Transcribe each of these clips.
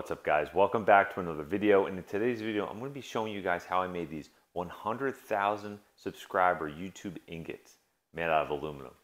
What's up guys? Welcome back to another video and in today's video I'm going to be showing you guys how I made these 100,000 subscriber YouTube ingots made out of aluminum.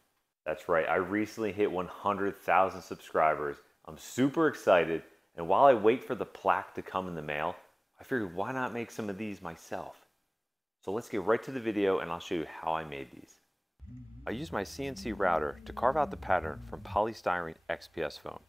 That's right, I recently hit 100,000 subscribers. I'm super excited and while I wait for the plaque to come in the mail, I figured why not make some of these myself. So let's get right to the video and I'll show you how I made these. I used my CNC router to carve out the pattern from polystyrene XPS foam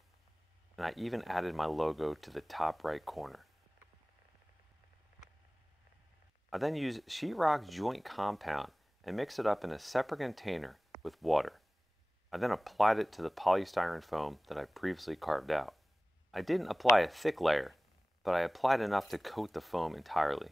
and I even added my logo to the top right corner. I then used sheetrock joint compound and mixed it up in a separate container with water. I then applied it to the polystyrene foam that I previously carved out. I didn't apply a thick layer, but I applied enough to coat the foam entirely.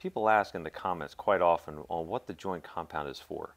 People ask in the comments quite often on what the joint compound is for.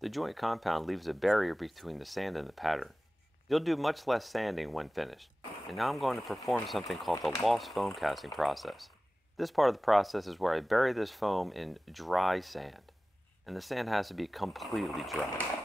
The joint compound leaves a barrier between the sand and the pattern. You'll do much less sanding when finished. And now I'm going to perform something called the lost foam casting process. This part of the process is where I bury this foam in dry sand. And the sand has to be completely dry.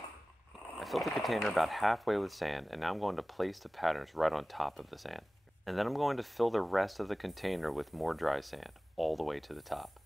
I filled the container about halfway with sand and now I'm going to place the patterns right on top of the sand. And then I'm going to fill the rest of the container with more dry sand all the way to the top.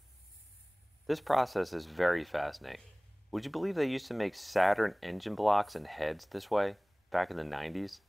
This process is very fascinating. Would you believe they used to make Saturn engine blocks and heads this way? Back in the 90s,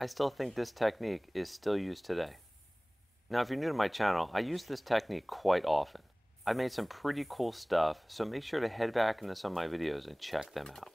I still think this technique is still used today. Now if you're new to my channel, I use this technique quite often. I've made some pretty cool stuff, so make sure to head back into some of my videos and check them out.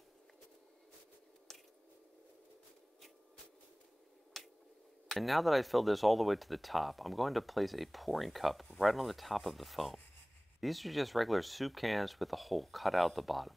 And now that I've filled this all the way to the top, I'm going to place a pouring cup right on the top of the foam. These are just regular soup cans with a hole cut out the bottom.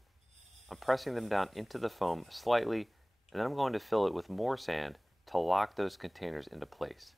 I'm pressing them down into the foam slightly and then I'm going to fill it with more sand to lock those containers into place.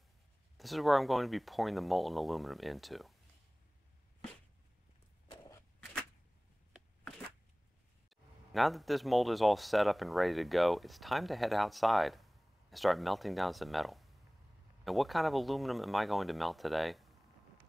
This is where I'm going to be pouring the molten aluminum into. Now that this mold is all set up and ready to go, it's time to head outside and start melting down some metal. And what kind of aluminum am I going to melt today?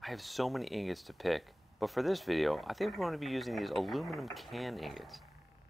I have so many ingots to pick, but for this video, I think we're going to be using these aluminum can ingots.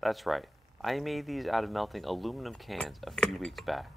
That's right, I made these out of melting aluminum cans a few weeks back.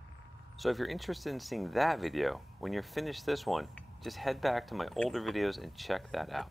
So if you're interested in seeing that video, when you're finished this one, just head back to my older videos and check that out.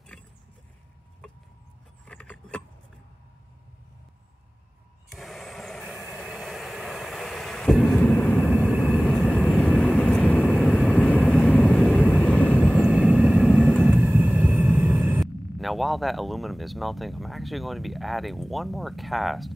Now while that aluminum is melting, I'm actually going to be adding one more cast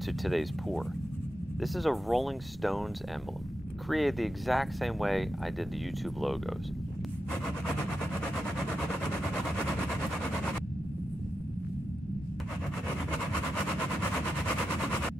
to today's pour. This is a Rolling Stones emblem, created the exact same way I did the YouTube logos.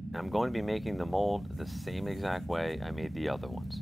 And I'm going to be making the mold the same exact way I made the other ones.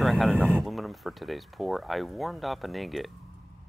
sure I had enough aluminum for today's pour, I warmed up an ingot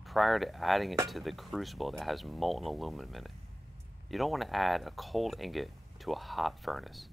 prior to adding it to the crucible that has molten aluminum in it. You don't want to add a cold ingot to a hot furnace.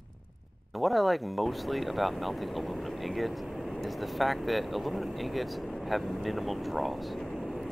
And what I like mostly about melting aluminum ingots is the fact that aluminum ingots have minimal dross.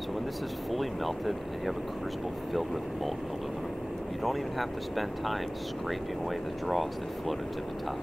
So when this is fully melted and you have a crucible filled with molten aluminum, you don't even have to spend time scraping away the dross that floated to the top.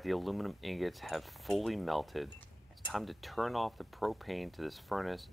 Alright, the aluminum ingots have fully melted. It's time to turn off the propane to this furnace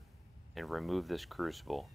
and remove this crucible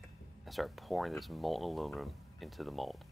and start pouring this molten aluminum into the mold.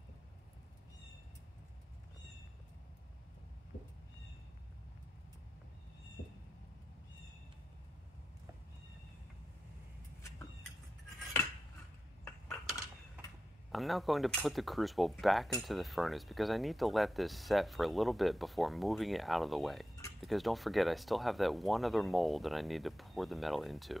I'm now going to put the crucible back into the furnace because I need to let this set for a little bit before moving it out of the way. Because don't forget, I still have that one other mold that I need to pour the metal into.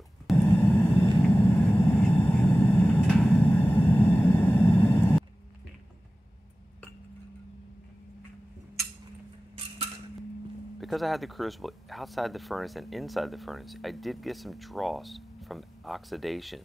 Because I had the crucible outside the furnace and inside the furnace, I did get some dross from oxidation.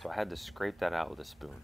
So I had to scrape that out with a spoon.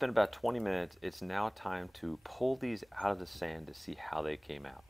Been about 20 minutes. It's now time to pull these out of the sand to see how they came out.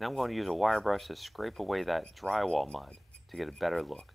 Now I'm going to use a wire brush to scrape away that drywall mud to get a better look.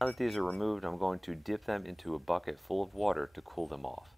Now that these are removed, I'm going to dip them into a bucket full of water to cool them off.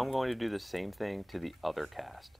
Now I'm going to do the same thing to the other cast.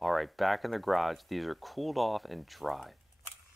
All right, back in the garage, these are cooled off and dry.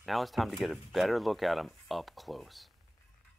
Now it's time to get a better look at them up close.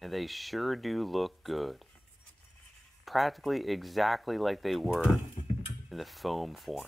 And they sure do look good. Practically exactly like they were in the foam form.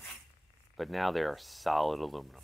But now they are solid aluminum.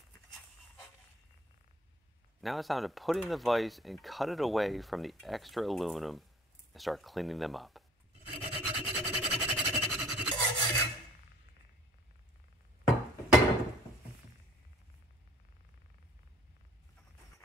Now it's time to put in the vise and cut it away from the extra aluminum and start cleaning them up.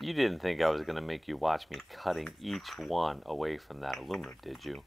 You didn't think I was going to make you watch me cutting each one away from that aluminum, did you?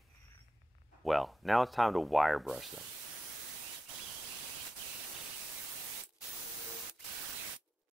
Well, now it's time to wire brush them.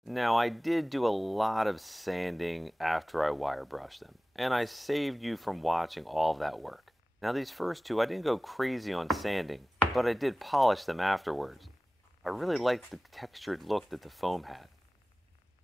Now I did do a lot of sanding after I wire brushed them, and I saved you from watching all that work. Now these first two, I didn't go crazy on sanding, but I did polish them afterwards. I really liked the textured look that the foam had.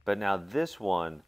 But now this one,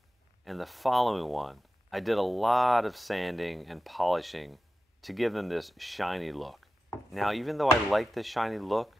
and the following one, I did a lot of sanding and polishing to give them this shiny look. Now, even though I like the shiny look,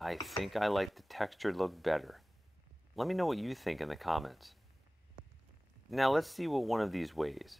I think I like the textured look better. Let me know what you think in the comments. Now let's see what one of these weighs.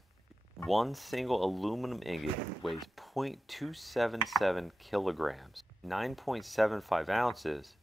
One single aluminum ingot weighs 0.277 kilograms, 9.75 ounces,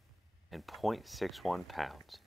and 0.61 pounds.